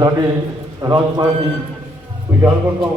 ਸਾਡੇ ਰਾਜਕੁਮਾਰ ਦੀ ਹੁਸ਼ਿਆਰਪੁਰ ਤੋਂ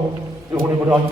ਤੇ ਹੁਣੇ ਬਰਾਜ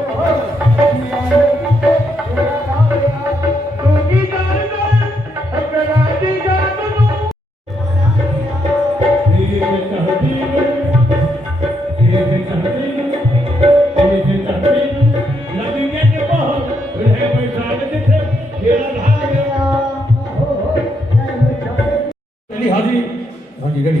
ਹਾਂਜੀ ਰੈਡੀ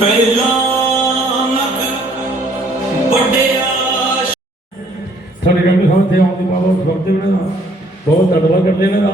ਪਹਿਲਾਂ ਨਕ ਵੱਡਿਆ ਸਾਡੇ ਡਾਕਟਰ ਸਾਹਿਬ ਤੇ ਆਉਣ ਸੁਣਦੇ ਨੇ। ਬਹੁਤ ਧੰਨਵਾਦ ਕਰਦੇ ਨੇ ਦਾ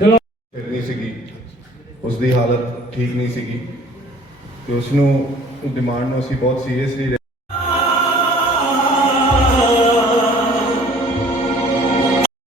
ਚਲੋ। ਨਹੀਂ ਸੀਗੀ। ਉਸ ਦੀ ਹਾਲਤ ਠੀਕ ਨਹੀਂ ਸੀਗੀ ਤੇ ਉਸ ਨੂੰ ਡਿਮਾਂਡ ਨੂੰ ਅਸੀਂ ਬਹੁਤ ਸੀਰੀਅਸਲੀ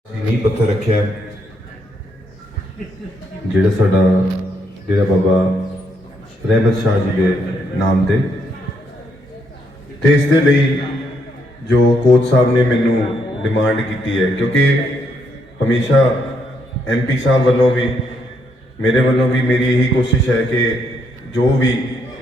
ਅਸੀਂ ਨਹੀਂ ਪੱਥਰ ਰੱਖਿਆ। ਜਿਹੜਾ ਸਾਡਾ, ਜਿਹੜਾ ਬਾਬਾ ਰਹਿਬਤ ਸ਼ਾਹ ਜੀ ਦੇ ਨਾਮ ਤੇ। ਤੇ ਇਸ ਦੇ ਲਈ ਜੋ ਕੋਚ ਸਾਹਿਬ ਨੇ ਮੈਨੂੰ ਡਿਮਾਂਡ ਕੀਤੀ ਹੈ, ਕਿਉਂਕਿ ਹਮੇਸ਼ਾ ਐਮਪੀ ਸਾਹਿਬ ਵੱਲੋਂ ਵੀ ਮੇਰੇ ਵੱਲੋਂ ਵੀ ਮੇਰੀ ਇਹੀ ਕੋਸ਼ਿਸ਼ ਹੈ ਕਿ ਜੋ ਵੀ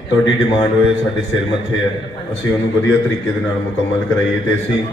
ਤੁਹਾਡੀ ਡਿਮਾਂਡ ਹੋਏ, ਸਾਡੇ ਸਿਰ ਮੱਥੇ ਹੈ, ਅਸੀਂ ਉਹਨੂੰ ਵਧੀਆ ਤਰੀਕੇ ਦੇ ਨਾਲ ਮੁਕੰਮਲ ਕਰਾਈਏ ਤੇ ਅਸੀਂ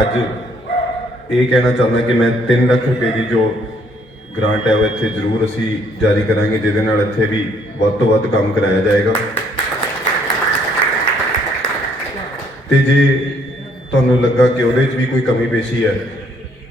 ਅੱਜ ਇਹ ਕਹਿਣਾ ਚਾਹੁੰਦਾ ਕਿ ਮੈਂ 3 ਲੱਖ ਰੁਪਏ ਦੀ ਜੋ ਗ੍ਰਾਂਟ ਹੈ, ਉਹ ਇੱਥੇ ਜ਼ਰੂਰ ਅਸੀਂ ਜਾਰੀ ਕਰਾਂਗੇ, ਜਿਹਦੇ ਨਾਲ ਇੱਥੇ ਵੀ ਵੱਧ ਤੋਂ ਵੱਧ ਕੰਮ ਕਰਾਇਆ ਜਾਏਗਾ। ਤੇ ਜੇ ਤੁਹਾਨੂੰ ਲੱਗਾ ਕਿ ਉਹਦੇ 'ਚ ਵੀ ਕੋਈ ਕਮੀ ਪੇਸ਼ੀ ਹੈ,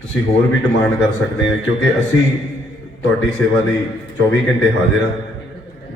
ਤੁਸੀਂ ਹੋਰ ਵੀ ਡਿਮਾਂਡ ਕਰ ਸਕਦੇ ਆ ਕਿਉਂਕਿ ਅਸੀਂ ਤੁਹਾਡੀ ਸੇਵਾ ਲਈ 24 ਘੰਟੇ ਹਾਜ਼ਰ ਹਾਂ।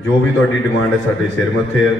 ਜੋ ਵੀ ਤੁਹਾਡੀ ਡਿਮਾਂਡ ਹੈ ਸਾਡੇ ਸਿਰ ਮੱਥੇ ਹੈ।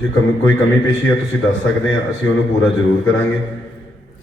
ਜੇ ਕਮੀ, ਕੋਈ ਕਮੀ ਪੇਸ਼ੀ ਹੈ, ਤੁਸੀਂ ਦੱਸ ਸਕਦੇ ਆ ਅਸੀਂ ਉਹਨੂੰ ਪੂਰਾ ਜ਼ਰੂਰ ਕਰਾਂਗੇ।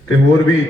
ਤੇ ਹੋਰ ਵੀ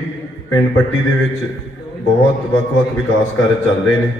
ਪਿੰਡ ਪੱਟੀ ਦੇ ਵਿੱਚ ਬਹੁਤ ਵੱਖ-ਵੱਖ ਵਿਕਾਸ ਕਾਰਜ ਚੱਲ ਰਹੇ ਨੇ।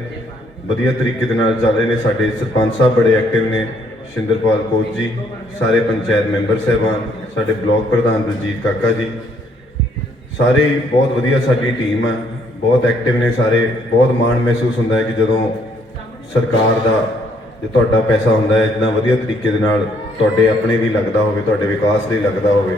ਵਧੀਆ ਤਰੀਕੇ ਦੇ ਨਾਲ ਚੱਲ ਰਹੇ ਨੇ। ਸਾਡੇ ਸਰਪੰਚ ਸਾਹਿਬ ਬੜੇ ਐਕਟਿਵ ਨੇ, ਸ਼ਿੰਦਰਪਾਲ ਕੋਚ ਜੀ, ਸਾਰੇ ਪੰਚਾਇਤ ਮੈਂਬਰ ਸਹਿਬਾਨ, ਸਾਡੇ ਬਲਾਕ ਪ੍ਰਧਾਨ ਦਲਜੀਤ ਕਾਕਾ ਜੀ। ਸਾਰੇ ਬਹੁਤ ਵਧੀਆ ਸਾਡੀ ਟੀਮ ਆ। ਬਹੁਤ ਐਕਟਿਵ ਨੇ ਸਾਰੇ। ਬਹੁਤ ਮਾਣ ਮਹਿਸੂਸ ਹੁੰਦਾ ਹੈ ਕਿ ਜਦੋਂ ਸਰਕਾਰ ਦਾ ਜੇ ਤੁਹਾਡਾ ਪੈਸਾ ਹੁੰਦਾ ਹੈ ਇਤਨਾ ਵਧੀਆ ਤਰੀਕੇ ਦੇ ਨਾਲ ਤੁਹਾਡੇ ਆਪਣੇ ਲਈ ਲੱਗਦਾ ਹੋਵੇ, ਤੁਹਾਡੇ ਵਿਕਾਸ ਲਈ ਲੱਗਦਾ ਹੋਵੇ,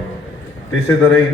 ਤੇ ਇਸੇ ਤਰ੍ਹਾਂ ਹੀ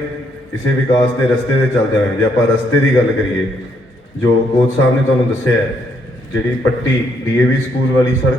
ਇਸੇ ਵਿਕਾਸ ਦੇ ਰਸਤੇ ਤੇ ਚੱਲ ਜਾਵੇ ਜੇ ਆਪਾਂ ਰਸਤੇ ਦੀ ਗੱਲ ਕਰੀਏ, ਜੋ ਕੋਚ ਸਾਹਿਬ ਨੇ ਤੁਹਾਨੂੰ ਦੱਸਿਆ ਜਿਹੜੀ ਪੱਟੀ ਡੀਏਵੀ ਸਕੂਲ ਵਾਲੀ ਸੜਕ,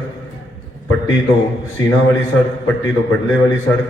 ਪੱਟੀ ਤੋਂ ਸੀਨਾ ਵਾਲੀ ਸੜਕ, ਪੱਟੀ ਤੋਂ ਬੜਲੇ ਵਾਲੀ ਸੜਕ,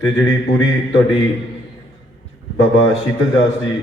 ਤੇ ਜਿਹੜੀ ਪੂਰੀ ਤੁਹਾਡੀ ਬਾਬਾ ਸ਼ੀਤਲ ਦਾਸ ਜੀ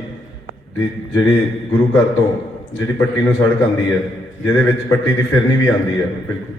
ਦੀ ਜਿਹੜੀ ਗੁਰੂ ਘਰ ਤੋਂ ਜਿਹੜੀ ਪੱਟੀ ਨੂੰ ਸੜਕ ਆਂਦੀ ਹੈ, ਜਿਹਦੇ ਵਿੱਚ ਪੱਟੀ ਦੀ ਫਿਰਨੀ ਵੀ ਆਂਦੀ ਹੈ, ਬਿਲਕੁਲ।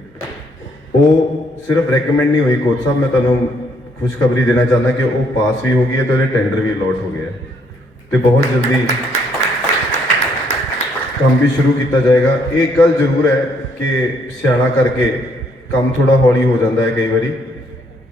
ਉਹ ਸਿਰਫ ਰეკਮੈਂਡ ਨਹੀਂ ਹੋਈ ਕੋਚ ਸਾਹਿਬ, ਮੈਂ ਤੁਹਾਨੂੰ ਖੁਸ਼ਖਬਰੀ ਦੇਣਾ ਚਾਹੁੰਦਾ ਕਿ ਉਹ ਪਾਸ ਵੀ ਹੋ ਗਈ ਹੈ ਤੇ ਉਹਦੇ ਟੈਂਡਰ ਵੀ ਅਲੋਟ ਹੋ ਗਿਆ ਹੈ। ਤੇ ਬਹੁਤ ਜਲਦੀ ਕੰਮ ਵੀ ਸ਼ੁਰੂ ਕੀਤਾ ਜਾਏਗਾ। ਇਹ ਗੱਲ ਜ਼ਰੂਰ ਹੈ ਕਿ ਸਿਆਣਾ ਕਰਕੇ ਕੰਮ ਥੋੜਾ ਹੌਲੀ ਹੋ ਜਾਂਦਾ ਹੈ ਕਈ ਵਾਰੀ।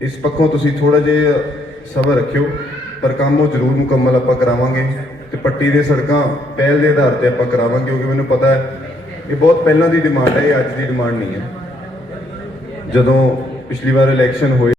ਇਸ ਪੱਖੋਂ ਤੁਸੀਂ ਥੋੜਾ ਜਿਹਾ ਸਬਰ ਰੱਖਿਓ, ਪਰ ਕੰਮ ਉਹ ਜ਼ਰੂਰ ਮੁਕੰਮਲ ਆਪਾਂ ਕਰਾਵਾਂਗੇ। ਤੇ ਪੱਟੀ ਦੇ ਸੜਕਾਂ, ਪਹਿਲ ਦੇ ਆਧਾਰ ਤੇ ਆਪਾਂ ਕਰਾਵਾਂਗੇ, ਕਿਉਂਕਿ ਮੈਨੂੰ ਪਤਾ ਹੈ ਇਹ ਬਹੁਤ ਪਹਿਲਾਂ ਦੀ ਡਿਮਾਂਡ ਹੈ, ਇਹ ਅੱਜ ਦੀ ਡਿਮਾਂਡ ਨਹੀਂ ਹੈ। ਜਦੋਂ ਪਿਛਲੀ ਵਾਰ ਇਲੈਕਸ਼ਨ ਹੋਈ